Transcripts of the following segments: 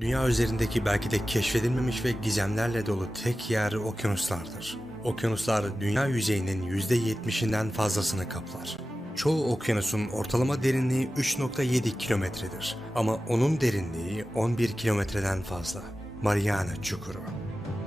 Dünya üzerindeki belki de keşfedilmemiş ve gizemlerle dolu tek yer okyanuslardır. Okyanuslar dünya yüzeyinin %70'inden fazlasını kaplar. Çoğu okyanusun ortalama derinliği 3.7 kilometredir ama onun derinliği 11 kilometreden fazla. Mariana Çukuru.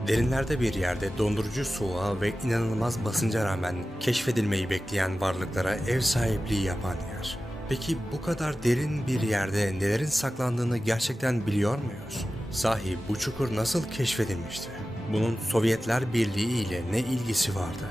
Derinlerde bir yerde dondurucu soğuğa ve inanılmaz basınca rağmen keşfedilmeyi bekleyen varlıklara ev sahipliği yapan yer. Peki bu kadar derin bir yerde nelerin saklandığını gerçekten biliyor muyuz? Sahi bu çukur nasıl keşfedilmişti? Bunun Sovyetler Birliği ile ne ilgisi vardı?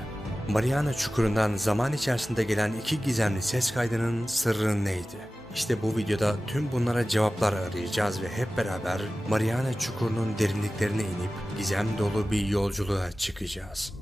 Mariana Çukuru'ndan zaman içerisinde gelen iki gizemli ses kaydının sırrı neydi? İşte bu videoda tüm bunlara cevaplar arayacağız ve hep beraber Mariana Çukuru'nun derinliklerine inip gizem dolu bir yolculuğa çıkacağız.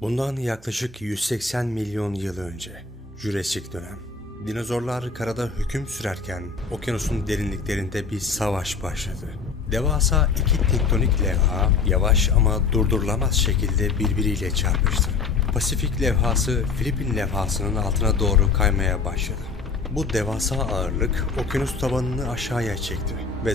Bundan yaklaşık 180 milyon yıl önce, Jüresik dönem. Dinozorlar karada hüküm sürerken okyanusun derinliklerinde bir savaş başladı. Devasa iki tektonik levha yavaş ama durdurulamaz şekilde birbiriyle çarpıştı. Pasifik levhası Filipin levhasının altına doğru kaymaya başladı. Bu devasa ağırlık okyanus tabanını aşağıya çekti ve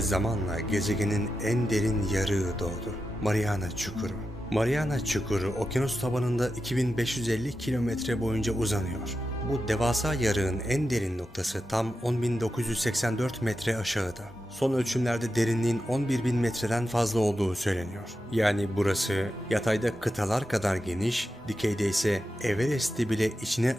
zamanla gezegenin en derin yarığı doğdu. Mariana Çukuru. Mariana Çukuru okyanus tabanında 2550 kilometre boyunca uzanıyor. Bu devasa yarığın en derin noktası tam 10.984 metre aşağıda. Son ölçümlerde derinliğin 11.000 metreden fazla olduğu söyleniyor. Yani burası yatayda kıtalar kadar geniş, dikeyde ise Everest'i bile içine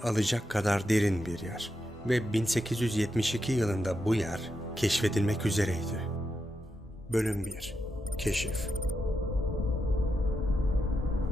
alacak kadar derin bir yer. Ve 1872 yılında bu yer keşfedilmek üzereydi. Bölüm 1 Keşif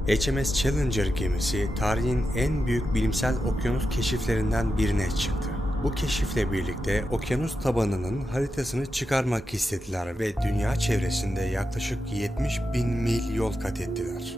HMS Challenger gemisi tarihin en büyük bilimsel okyanus keşiflerinden birine çıktı. Bu keşifle birlikte okyanus tabanının haritasını çıkarmak istediler ve dünya çevresinde yaklaşık 70 bin mil yol kat ettiler.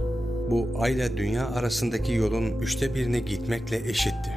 Bu ay ile dünya arasındaki yolun üçte birine gitmekle eşitti.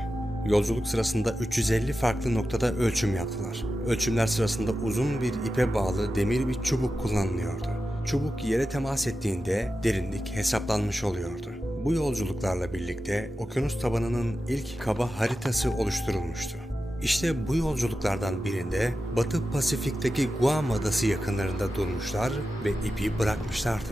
Yolculuk sırasında 350 farklı noktada ölçüm yaptılar. Ölçümler sırasında uzun bir ipe bağlı demir bir çubuk kullanılıyordu. Çubuk yere temas ettiğinde derinlik hesaplanmış oluyordu. Bu yolculuklarla birlikte okyanus tabanının ilk kaba haritası oluşturulmuştu. İşte bu yolculuklardan birinde Batı Pasifik'teki Guam adası yakınlarında durmuşlar ve ipi bırakmışlardı.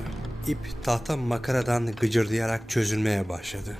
İp tahta makaradan gıcırdayarak çözülmeye başladı.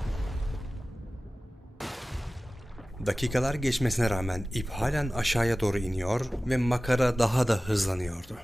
Dakikalar geçmesine rağmen ip halen aşağıya doğru iniyor ve makara daha da hızlanıyordu.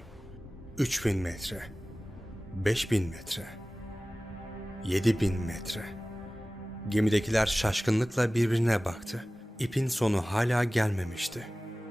3000 metre, 5000 metre, 7000 metre. Gemidekiler şaşkınlıkla birbirine baktı. İpin sonu hala gelmemişti.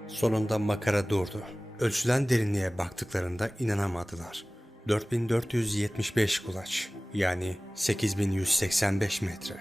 Sonunda makara durdu. Ölçülen derinliğe baktıklarında inanamadılar. 4475 kulaç yani 8185 metre.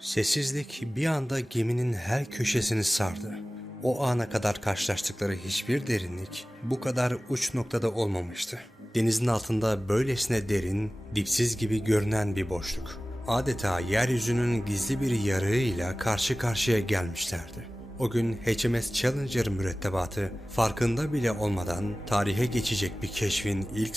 Sessizlik bir anda geminin her köşesini sardı. O ana kadar karşılaştıkları hiçbir derinlik bu kadar uç noktada olmamıştı. Denizin altında böylesine derin, dipsiz gibi görünen bir boşluk. Adeta yeryüzünün gizli bir yarığıyla karşı karşıya gelmişlerdi. O gün HMS Challenger mürettebatı farkında bile olmadan tarihe geçecek bir keşfin ilk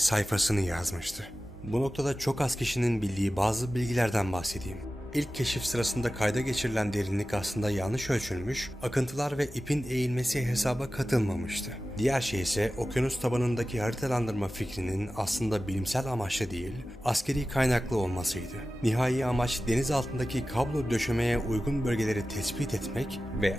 sayfasını yazmıştı. Bu noktada çok az kişinin bildiği bazı bilgilerden bahsedeyim. İlk keşif sırasında kayda geçirilen derinlik aslında yanlış ölçülmüş, akıntılar ve ipin eğilmesi hesaba katılmamıştı. Diğer şey ise okyanus tabanındaki haritalandırma fikrinin aslında bilimsel amaçlı değil, askeri kaynaklı olmasıydı. Nihai amaç deniz altındaki kablo döşemeye uygun bölgeleri tespit etmek ve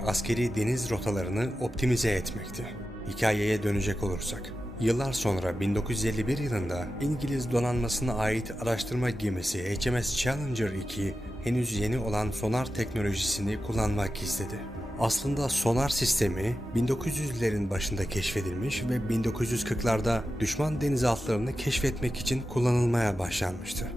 askeri deniz rotalarını optimize etmekti. Hikayeye dönecek olursak, Yıllar sonra 1951 yılında İngiliz donanmasına ait araştırma gemisi HMS Challenger 2 henüz yeni olan sonar teknolojisini kullanmak istedi. Aslında sonar sistemi 1900'lerin başında keşfedilmiş ve 1940'larda düşman denizaltılarını keşfetmek için kullanılmaya başlanmıştı.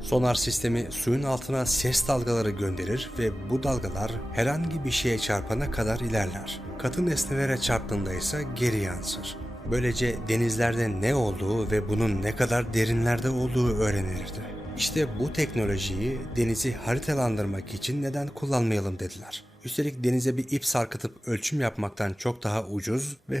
Sonar sistemi suyun altına ses dalgaları gönderir ve bu dalgalar herhangi bir şeye çarpana kadar ilerler. Katı nesnelere çarptığında ise geri yansır. Böylece denizlerde ne olduğu ve bunun ne kadar derinlerde olduğu öğrenilirdi. İşte bu teknolojiyi denizi haritalandırmak için neden kullanmayalım dediler. Üstelik denize bir ip sarkıtıp ölçüm yapmaktan çok daha ucuz ve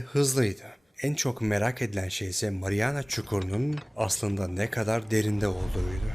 hızlıydı. En çok merak edilen şey ise Mariana Çukuru'nun aslında ne kadar derinde olduğuydu.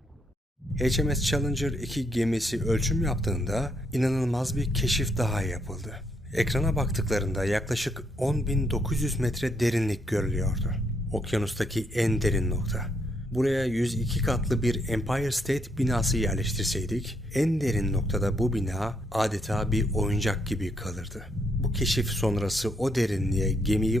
HMS Challenger 2 gemisi ölçüm yaptığında inanılmaz bir keşif daha yapıldı. Ekrana baktıklarında yaklaşık 10.900 metre derinlik görülüyordu. Okyanustaki en derin nokta. Buraya 102 katlı bir Empire State binası yerleştirseydik, en derin noktada bu bina adeta bir oyuncak gibi kalırdı. Bu keşif sonrası o derinliğe gemiyi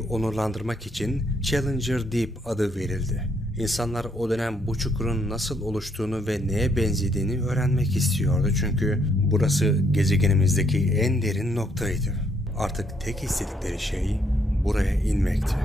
onurlandırmak için Challenger Deep adı verildi. İnsanlar o dönem bu çukurun nasıl oluştuğunu ve neye benzediğini öğrenmek istiyordu çünkü burası gezegenimizdeki en derin noktaydı. Artık tek istedikleri şey buraya inmekti.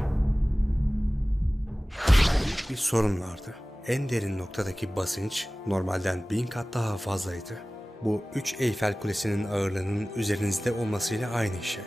Bir sorun vardı. En derin noktadaki basınç normalden bin kat daha fazlaydı. Bu 3 Eyfel Kulesi'nin ağırlığının üzerinizde olmasıyla aynı şey.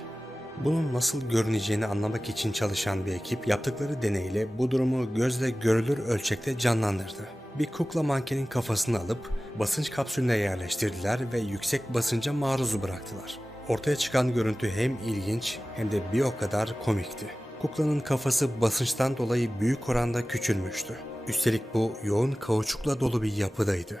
Bunun nasıl görüneceğini anlamak için çalışan bir ekip yaptıkları deneyle bu durumu gözle görülür ölçekte canlandırdı. Bir kukla mankenin kafasını alıp basınç kapsülüne yerleştirdiler ve yüksek basınca maruz bıraktılar. Ortaya çıkan görüntü hem ilginç hem de bir o kadar komikti. Kuklanın kafası basınçtan dolayı büyük oranda küçülmüştü. Üstelik bu yoğun kauçukla dolu bir yapıdaydı.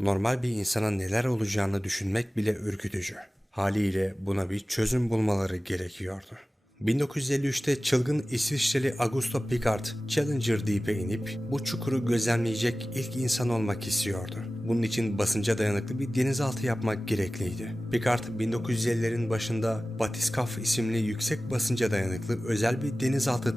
Normal bir insana neler olacağını düşünmek bile ürkütücü. Haliyle buna bir çözüm bulmaları gerekiyordu. 1953'te çılgın İsviçreli Augusto Piccard Challenger Deep'e inip bu çukuru gözlemleyecek ilk insan olmak istiyordu. Bunun için basınca dayanıklı bir denizaltı yapmak gerekliydi. Piccard 1950'lerin başında Batiscaf isimli yüksek basınca dayanıklı özel bir denizaltı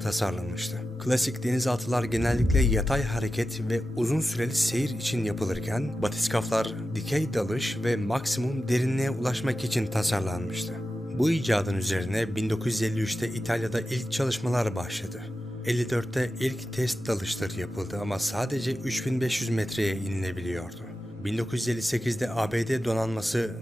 tasarlamıştı. Klasik denizaltılar genellikle yatay hareket ve uzun süreli seyir için yapılırken batiscaflar dikey dalış ve maksimum derinliğe ulaşmak için tasarlanmıştı. Bu icadın üzerine 1953'te İtalya'da ilk çalışmalar başladı. 54'te ilk test dalışları yapıldı ama sadece 3500 metreye inilebiliyordu. 1958'de ABD donanması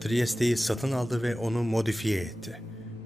Trieste'yi satın aldı ve onu modifiye etti.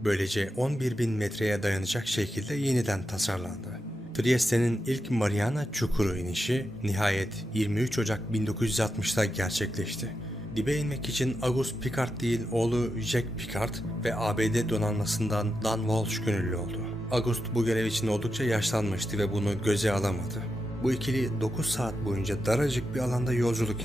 Böylece 11.000 metreye dayanacak şekilde yeniden tasarlandı. Trieste'nin ilk Mariana Çukuru inişi nihayet 23 Ocak 1960'da gerçekleşti. Dibe inmek için August Pickard değil oğlu Jack Pickard ve ABD donanmasından Dan Walsh gönüllü oldu. August bu görev için oldukça yaşlanmıştı ve bunu göze alamadı. Bu ikili 9 saat boyunca daracık bir alanda yolculuk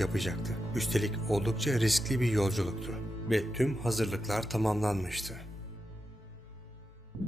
yapacaktı. Üstelik oldukça riskli bir yolculuktu ve tüm hazırlıklar tamamlanmıştı.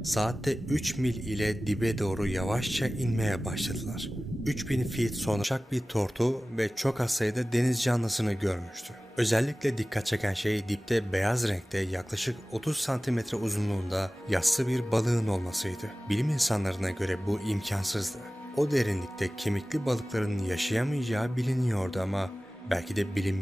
Saatte 3 mil ile dibe doğru yavaşça inmeye başladılar. 3000 feet sonra çak bir tortu ve çok az sayıda deniz canlısını görmüştü. Özellikle dikkat çeken şey dipte beyaz renkte yaklaşık 30 santimetre uzunluğunda yassı bir balığın olmasıydı. Bilim insanlarına göre bu imkansızdı. O derinlikte kemikli balıkların yaşayamayacağı biliniyordu ama belki de bilim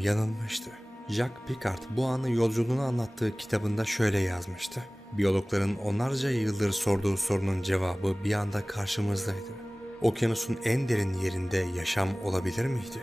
yanılmıştı. Jacques Piccard bu anı yolculuğunu anlattığı kitabında şöyle yazmıştı. Biyologların onlarca yıldır sorduğu sorunun cevabı bir anda karşımızdaydı. Okyanusun en derin yerinde yaşam olabilir miydi?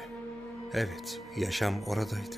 Evet, yaşam oradaydı.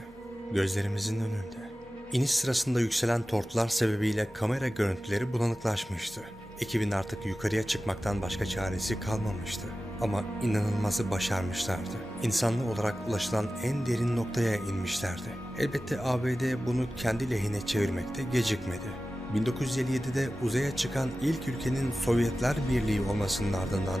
Gözlerimizin önünde. İniş sırasında yükselen tortlar sebebiyle kamera görüntüleri bulanıklaşmıştı. Ekibin artık yukarıya çıkmaktan başka çaresi kalmamıştı. Ama inanılmazı başarmışlardı. İnsanlı olarak ulaşılan en derin noktaya inmişlerdi. Elbette ABD bunu kendi lehine çevirmekte gecikmedi. 1957'de uzaya çıkan ilk ülkenin Sovyetler Birliği olmasının ardından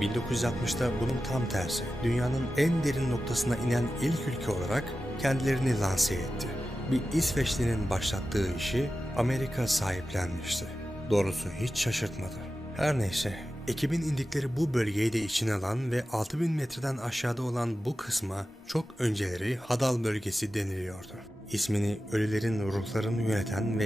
1960'da bunun tam tersi dünyanın en derin noktasına inen ilk ülke olarak kendilerini lanse etti. Bir İsveçlinin başlattığı işi Amerika sahiplenmişti. Doğrusu hiç şaşırtmadı. Her neyse, ekibin indikleri bu bölgeyi de içine alan ve 6000 metreden aşağıda olan bu kısma çok önceleri Hadal bölgesi deniliyordu. İsmini ölülerin ruhlarını yöneten ve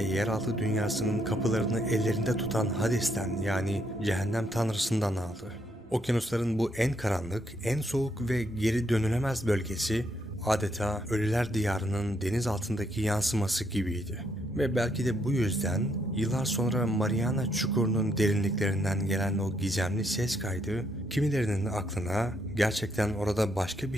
yeraltı dünyasının kapılarını ellerinde tutan Hades'ten yani cehennem tanrısından aldı. Okyanusların bu en karanlık, en soğuk ve geri dönülemez bölgesi adeta ölüler diyarının deniz altındaki yansıması gibiydi. Ve belki de bu yüzden yıllar sonra Mariana Çukuru'nun derinliklerinden gelen o gizemli ses kaydı kimilerinin aklına gerçekten orada başka bir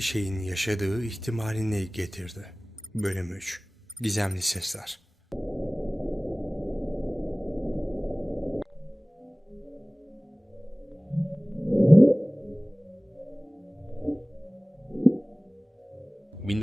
şeyin yaşadığı ihtimalini getirdi. Bölüm 3 Gizemli Sesler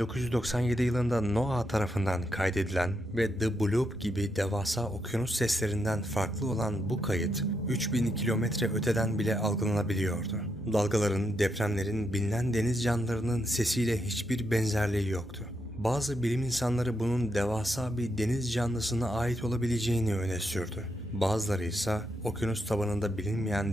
...1997 yılında NOAA tarafından kaydedilen ve The Bloop gibi devasa okyanus seslerinden farklı olan bu kayıt 3000 kilometre öteden bile algılanabiliyordu. Dalgaların, depremlerin, bilinen deniz canlılarının sesiyle hiçbir benzerliği yoktu. Bazı bilim insanları bunun devasa bir deniz canlısına ait olabileceğini öne sürdü. Bazıları ise okyanus tabanında bilinmeyen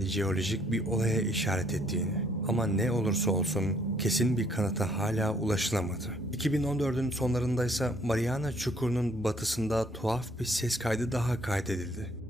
jeolojik bir olaya işaret ettiğini. Ama ne olursa olsun kesin bir kanıta hala ulaşılamadı. 2014'ün sonlarında ise Mariana Çukuru'nun batısında tuhaf bir ses kaydı daha kaydedildi.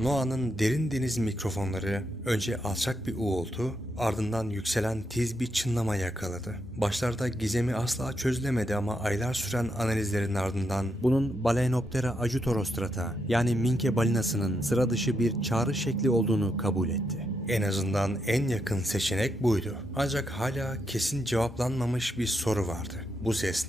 Noah'nın derin deniz mikrofonları önce alçak bir uğultu ardından yükselen tiz bir çınlama yakaladı. Başlarda gizemi asla çözülemedi ama aylar süren analizlerin ardından bunun Balaenoptera ajutorostrata yani minke balinasının sıra dışı bir çağrı şekli olduğunu kabul etti. En azından en yakın seçenek buydu. Ancak hala kesin cevaplanmamış bir soru vardı. Bu ses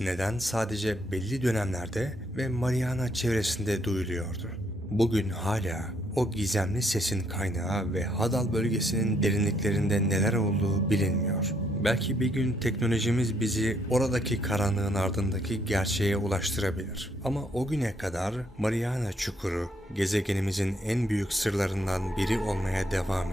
neden sadece belli dönemlerde ve Mariana çevresinde duyuluyordu? Bugün hala o gizemli sesin kaynağı ve Hadal bölgesinin derinliklerinde neler olduğu bilinmiyor. Belki bir gün teknolojimiz bizi oradaki karanlığın ardındaki gerçeğe ulaştırabilir. Ama o güne kadar Mariana Çukuru gezegenimizin en büyük sırlarından biri olmaya devam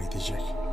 edecek.